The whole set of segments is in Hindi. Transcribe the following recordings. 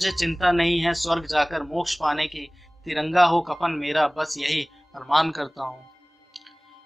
चिंता नहीं है स्वर्ग जाकर मोक्ष पाने की। तिरंगा हो कफन मेरा, बस यही अरमान करता हूँ।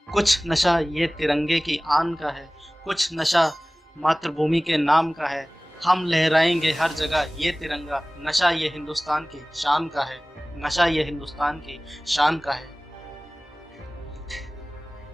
कुछ नशा ये तिरंगे की आन का है, कुछ नशा मातृभूमि के नाम का है। हम लहराएँगे हर जगह ये तिरंगा, नशा ये हिंदुस्तान की शान का है, नशा ये हिंदुस्तान की शान का है।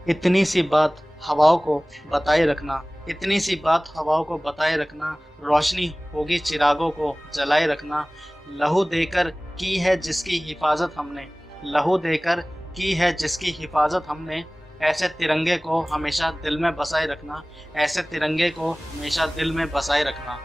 इतनी सी बात हवाओं को बताए रखना। इतनी सी बात हवाओं को बताए रखना, रोशनी होगी चिरागों को जलाए रखना। लहू देकर की है जिसकी हिफाजत हमने। लहू देकर की है जिसकी हिफाजत हमने। ऐसे तिरंगे को हमेशा दिल में बसाए रखना। ऐसे तिरंगे को हमेशा दिल में बसाए रखना।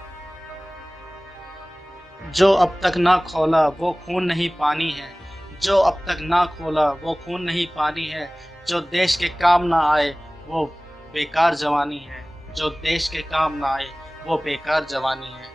जो अब तक ना खोला, वो खून नहीं पानी है। जो अब तक ना खोला, वो खून नहीं पानी है। जो देश के काम ना आए वो बेकार जवानी है, जो देश के काम ना आए, वो बेकार जवानी है।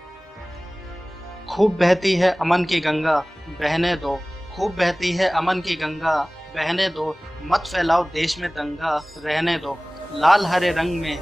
खूब बहती है अमन की गंगा, बहने दो। खूब बहती है अमन की गंगा, बहने दो। मत फैलाओ देश में दंगा, रहने दो। लाल हरे रंग में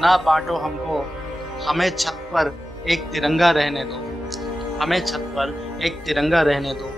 ना बांटो हमको, हमें छत पर एक तिरंगा रहने दो। हमें छत पर एक तिरंगा रहने दो।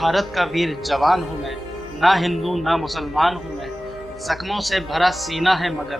भारत का वीर जवान हूँ मैं, ना हिंदू, ना मुसलमान हूँ मैं। जख्मों से भरा सीना है मगर,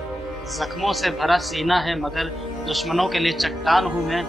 जख्मों से भरा सीना है मगर, दुश्मनों के लिए चट्टान हूँ मैं,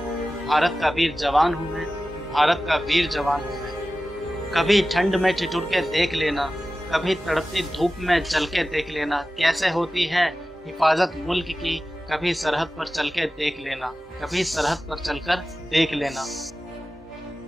भारत का वीर जवान हूँ मैं, भारत का वीर जवान हूँ मैं। कभी ठंड में ठिठुर के देख लेना, कभी तड़पती धूप में चल के देख लेना, कैसे होती है हिफाजत मुल्क की, कभी सरहद पर चल के देख लेना, कभी सरहद पर चलकर देख लेना।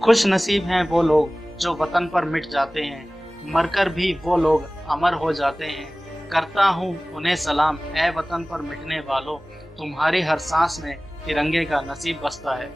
खुश नसीब हैं वो लोग जो वतन पर मिट जाते हैं, मरकर भी वो लोग अमर हो जाते हैं। करता हूँ उन्हें सलाम। ए वतन पर मिटने वालों, तुम्हारी हर सांस में तिरंगे का नसीब बसता है।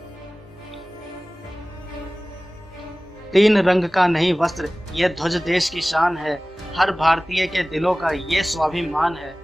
तीन रंग का नहीं, वस्त्र, ये ध्वज देश की शान है। हर भारतीय के दिलों का ये स्वाभिमान है।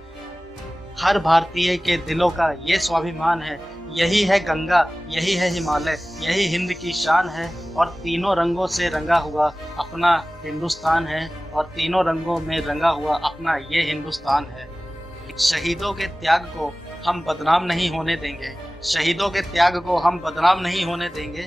हर भारतीय के दिलों का ये स्वाभिमान है। यही है गंगा, यही है हिमालय, यही हिंद की शान है और तीनों रंगों से रंगा हुआ अपना हिंदुस्तान है और तीनों रंगों में रंगा हुआ अपना ये हिंदुस्तान है। शहीदों के त्याग को हम बदनाम नहीं होने देंगे। शहीदों के त्याग को हम बदनाम नहीं होने देंगे।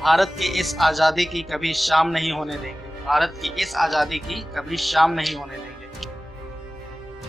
भारत की इस आज़ादी की कभी शाम नहीं होने देंगे। भारत की इस आज़ादी की कभी शाम नहीं होने देंगे।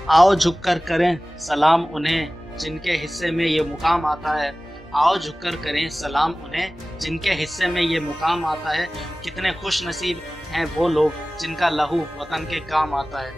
आओ झुककर करें सलाम उन्हें। जिनके हिस्से में ये मुकाम आता है, आओ झुककर करें सलाम उन्हें। जिनके हिस्से में ये मुकाम आता है, कितने खुश नसीब हैं वो लोग, जिनका लहू वतन के काम आता है।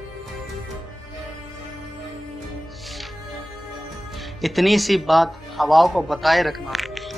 इतनी सी बात हवाओं को बताए रखना,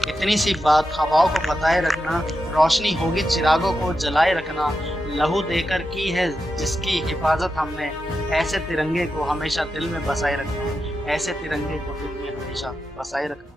इतनी सी बात हवाओं को बताए रखना, रोशनी होगी चिरागों को जलाए रखना लहू देकर की है, जिसकी हिफाजत हमने ऐसे तिरंगे को हमेशा दिल में बसाए रखना ऐसे तिरंगे को दिल में हमेशा बसाए रखना